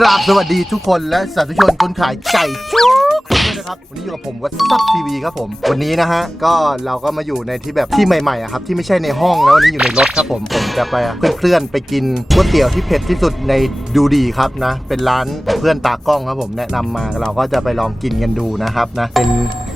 กราบสวัสดีทุกคนและสาธุชนคนขายไก่ชุกคนด้วยนะครับ วันนี้อยู่กับผมวัดซับทีวีครับผม วันนี้นะฮะ ก็เราก็มาอยู่ในที่แบบที่ใหม่ๆอะครับที่ไม่ใช่ในห้องแล้ววันนี้อยู่ในรถครับผมผมจะไปเพื่อนๆไปกินก๋วยเตี๋ยวที่เผ็ดที่สุดในดูดีครับนะ เป็นร้านเพื่อนตากล้องครับผมแนะนำมาเราก็จะไปลองกินกันดูนะครับนะเป็น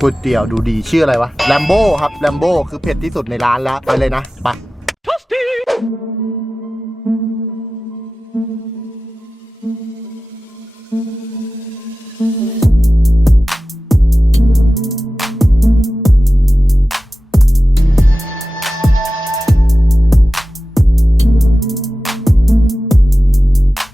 ก๋วยเตี๋ยวดูดีชื่ออะไรวะแลมโบ้ครับแลมโบ้คือเผ็ดที่สุดในร้านแล้วไปเลยนะไป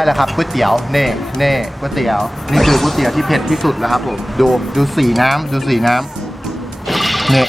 ได้แล้วครับก๋วยเตี๋ยวเน่เน่ก๋วยเตี๋ยว นี่คือก๋วยเตี๋ยวที่เผ็ดที่สุดแล้วครับผมดูดูสีน้ำดูสีน้ำเนี่ย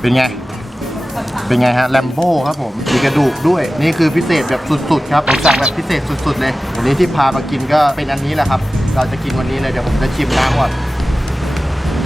เป็นไง เป็นไงฮะแลมโบ้ครับผมมีกระดูกด้วย นี่คือพิเศษแบบสุดๆครับผมสั่งแบบพิเศษสุด ๆ เลย วันนี้ที่พามากินก็เป็นอันนี้แหละครับ เราจะกินวันนี้เลยเดี๋ยวผมจะชิมน้ำก่อน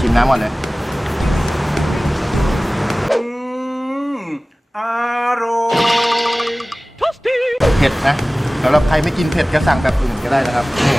ชิมน้ำก่อนเลย อืมอร่อย เผ็ดนะ สำหรับใครไม่กินเผ็ดก็สั่งแบบอื่นก็ได้นะครับนี่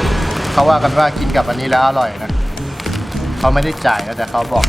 เขาว่ากันว่ากินกับอันนี้แล้วอร่อยนะเขาไม่ได้จ่ายนะแต่เขาบอก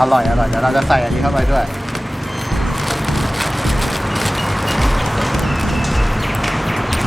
อร่อยอร่อยเดี๋ยวเราจะใส่อันนี้เข้าไปด้วย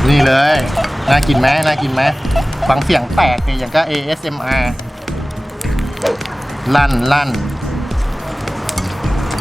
นี่เลย น่ากินไหมน่ากินไหมฟังเสียงแตกเนี่ยอย่างก็ ASMR ลั่นลั่น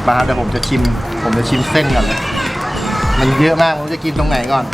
มาครับเดี๋ยวผมจะชิม ผมจะชิมเส้นก่อนเลย มันเยอะมากผมจะกินตรงไหนก่อน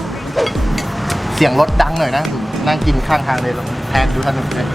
เสียงรถดังหน่อยนะ นั่งกินข้างทางเลยลองแทนดูถนนเลย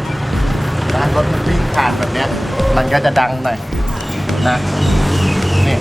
ร้านรถมันวิ่งผ่านแบบเนี้ย มันก็จะดังหน่อยนะนี่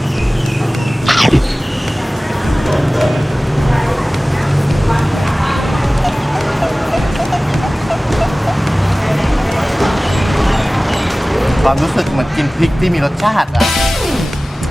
ความรู้สึกเหมือนกินพริกที่มีรสชาติอะ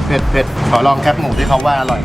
เผ็ดเผ็ดขอลองแคปหมูที่เขาว่าอร่อย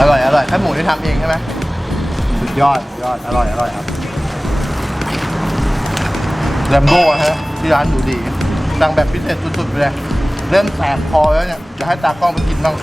อร่อยอร่อยแค่หมูที่ทำเองใช่ไหมสุดยอดสุดยอดอร่อยอร่อยครับแรมโบ้ฮะที่ร้านดูดีสั่งแบบพิเศษสุดๆไปเลย เริ่มแสบคอแล้วเนี่ยจะให้ตากล้องไปกินบ้าง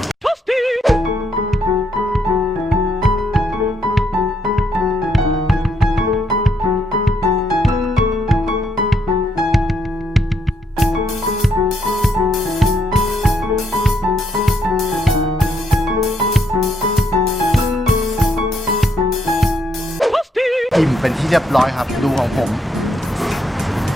เป็นที่เรียบร้อยครับ ดูของผม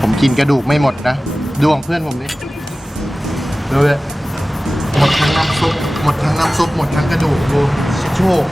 ผมกินกระดูกไม่หมดนะ ดูของเพื่อนผมนี่ดูเลยหมดทั้งน้ำซุปหมดทั้งน้ำซุปหมดทั้งกระดูกดูชิโชค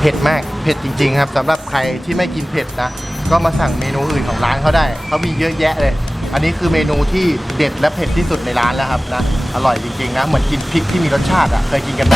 เผ็ดมากเผ็ดจริง ๆ ครับสำหรับใครที่ไม่กินเผ็ดนะ ก็มาสั่งเมนูอื่นของร้านเขาได้เขามีเยอะแยะเลย อันนี้คือเมนูที่เด็ดและเผ็ดที่สุดในร้านแล้วครับนะอร่อยจริงๆนะเหมือนกินพริกที่มีรสชาติอะเคยกินกันไหม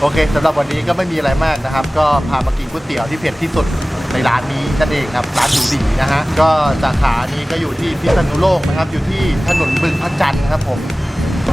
โอเคสำหรับวันนี้ก็ไม่มีอะไรมากนะครับ ก็พามากินก๋วยเตี๋ยวที่เผ็ดที่สุดในร้านนี้นั่นเองครับร้านดูดีนะฮะก็สาขานี้ก็อยู่ที่พิษณุโลกนะครับ อยู่ที่ถนนบึงพระจันทร์ครับผม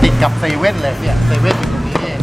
ติดกับเซเว่นเลยเนี่ยเซเว่นอยู่ตรงนี้เอง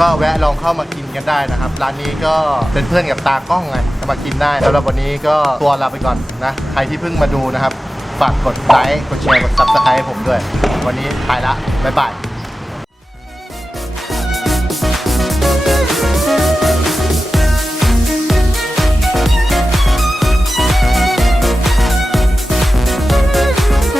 ก็แวะลองเข้ามากินกันได้นะครับ ร้านนี้ก็เป็นเพื่อนกับตากล้องไงจะมากินได้สำหรับวันนี้ก็ตัวลาไปก่อนนะใครที่เพิ่งมาดูนะครับฝากกดไลค์กดแชร์กดซับสไครต์ให้ผมด้วย วันนี้ไปละบ๊ายบาย